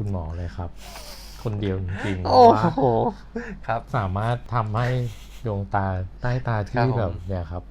คุณหมอเลยครับ คนเดียวจริงๆโอ้ว่าโหครับ สามารถทำให้ดวงตาใต้ตาครัที่บผม แบบเนี่ยครับ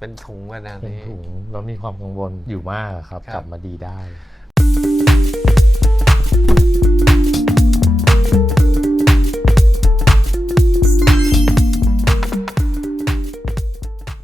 เป็นถุงขนาดเป็นนี้ ถุงแล้วมีความกังวลอยู่มากอะครับ ครับ กลับมาดีได้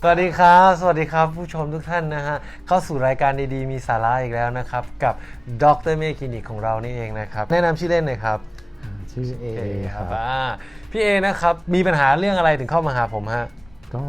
สวัสดีครับ สวัสดีครับ ผู้ชมทุกท่านนะฮะ เข้าสู่รายการดีๆ มีสาระอีกแล้วนะครับ กับดรเมฆคลินิกของเรานี่เองนะครับ แนะนำชื่อเล่นหน่อยครับชื่อเอเอคครัรับบอ่าพี่เอนะครับ มีปัญหาเรื่องอะไรถึงเข้ามาหาผมฮะก็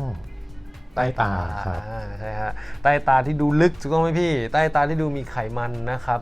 ใต้ตาครับ อ่าใช่ฮะใต้ตาที่ดูลึกถูกต้องไหมพี่ ใต้ตาที่ดูมีไขมันนะครับ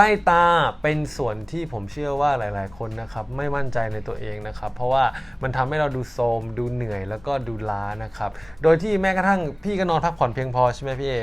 ใต้ตาเป็นส่วนที่ผมเชื่อว่าหลาย ๆ คนนะครับไม่มั่นใจในตัวเองนะครับ เพราะว่ามันทำให้เราดูโทรมดูเหนื่อยแล้วก็ดูล้านะครับ โดยที่แม้กระทั่งพี่ก็นอนพักผ่อนเพียงพอใช่ไหมพี่เอ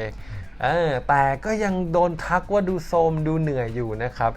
เออแต่ก็ยังโดนทักว่าดูโทรมดูเหนื่อยอยู่นะครับ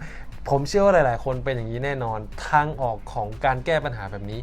ผมเชื่อว่าหลาย ๆ คนเป็นอย่างนี้แน่นอน ทางออกของการแก้ปัญหาแบบนี้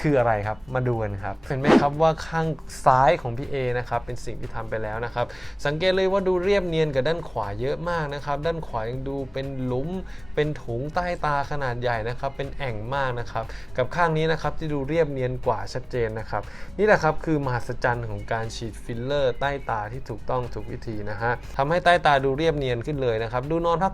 คืออะไรครับ มาดูกันครับ เห็นไหมครับว่าข้างซ้ายของพี่เอนะครับเป็นสิ่งที่ทำไปแล้วนะครับ สังเกตเลยว่าดูเรียบเนียนกับด้านขวาเยอะมากนะครับ ด้านขวายังดูเป็นหลุม เป็นถุงใต้ตาขนาดใหญ่นะครับ เป็นแอ่งมากนะครับ กับข้างนี้นะครับที่ดูเรียบเนียนกว่าชัดเจนนะครับ นี่แหละครับคือมหัศจรรย์ของการฉีดฟิลเลอร์ใต้ตาที่ถูกต้องถูกวิธีนะฮะทำให้ใต้ตาดูเรียบเนียนขึ้นเลยนะครับ ดูนอนพัก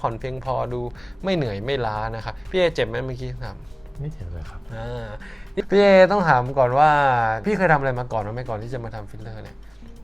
ผ่อนเพียงพอดูไม่เหนื่อยไม่ล้านะครับ พี่เอเจ็บไหมเมื่อกี้ถาม ไม่เจ็บเลยครับอ่านี่พี่เอต้องถามก่อนว่า พี่เคยทำอะไรมาก่อนหรือไม่ก่อนที่จะมาทำฟิลเลอร์เนี่ย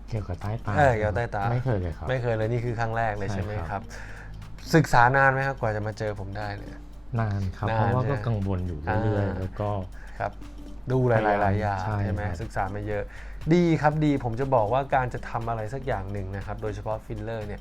เกี่ยวกับใต้ตาเออเกี่ยวกับใต้ตา ไม่เคยเลยครับ ไม่เคยเลยนี่คือครั้งแรกเลยใช่ใช่ไหมครับครับศึกษานานไหมครับกว่าจะมาเจอผมได้เนี่ย นานครับ นานเพราะว่าใช่ก็ไหมกังวลอยู่เรื่อยอ่า ๆ แล้วก็ ครับดูหลายๆหลายอย่างใช่ใช่ไหมครับ ศึกษามาเยอะ ดีครับดีผมจะบอกว่าการจะทำอะไรสักอย่างหนึ่งนะครับ โดยเฉพาะฟิลเลอร์เนี่ย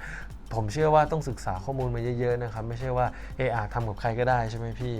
ผมเชื่อว่าต้องศึกษาข้อมูลมาเยอะๆนะครับ ไม่ใช่ว่าเอออาทำกับใครก็ได้ใช่ไหมพี่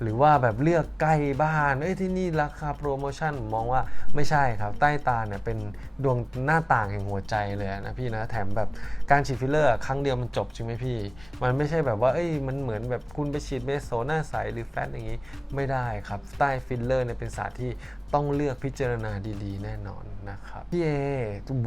หรือว่าแบบเลือกใกล้บ้านเอ้ยที่นี่ราคาโปรโมชั่นมมองว่าไม่ใช่ครับใต้ตาเนี่ยเป็นดวงหน้าต่างแห่งหัวใจเลยนะพี่นะแถมแบบการฉีดฟิลเลอร์ครั้งเดียวมันจบจริงไหมพี่ มันไม่ใช่แบบว่าเอ้ยมันเหมือนแบบคุณไปฉีดเมโซหน้าใสหรือแฟตอย่างนี้ไม่ได้ครับใต้ฟิลเลอร์เนี่ยเป็นศาสตร์ที่ ต้องเลือกพิจารณาดีๆ แน่นอนนะครับพี่เอ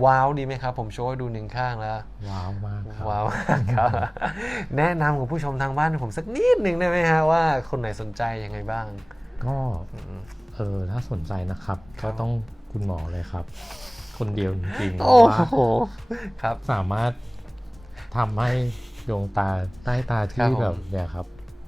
ว้าวดีไหมครับ ผมโชว์ให้ดูหนึ่งข้างแล้ว ว้าวมากครับว้าวครับ แนะนำกับผู้ชมทางบ้านผมสักนิดหนึ่งได้ไหมฮะว่าคนไหนสนใจยังไงบ้าง ก็เออถ้าสนใจนะครับ ก็ต้องคุณหมอเลยครับ คนเดียวจริงๆโอ้ว่าโหครับ สามารถทำให้ดวงตาใต้ตาครัที่บผม แบบเนี่ยครับ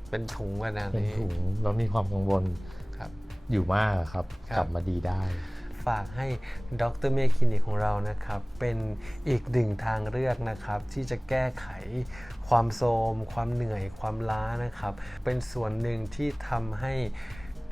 เป็นถุงขนาดเป็นนี้ ถุงแล้วมีความกังวลครับ อยู่มากอะครับครับ กลับมาดีได้ ฝากให้ดรเมฆคลินิกของเรานะครับ เป็นอีกหนึ่งทางเลือกนะครับ ที่จะแก้ไขความโทรมความเหนื่อยความล้านะครับ เป็นส่วนหนึ่งที่ทำให้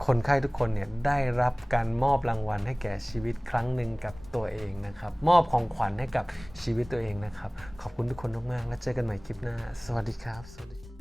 คนไข้ทุกคนเนี่ยได้รับการมอบรางวัลให้แก่ชีวิตครั้งหนึ่งกับตัวเองนะครับ มอบของขวัญให้กับชีวิตตัวเองนะครับ ขอบคุณทุกคนมากๆแล้วเจอกันใหม่คลิปหน้า สวัสดีครับสวัสดี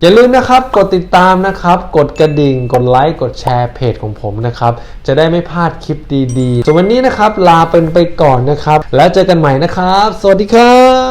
อย่าลืมนะครับกดติดตามนะครับ กดกระดิ่ง กดไลค์กดแชร์เพจของผมนะครับ จะได้ไม่พลาดคลิปดีๆส่วนวันนี้นะครับ ลาเป็นไปก่อนนะครับ แล้วเจอกันใหม่นะครับ สวัสดีครับ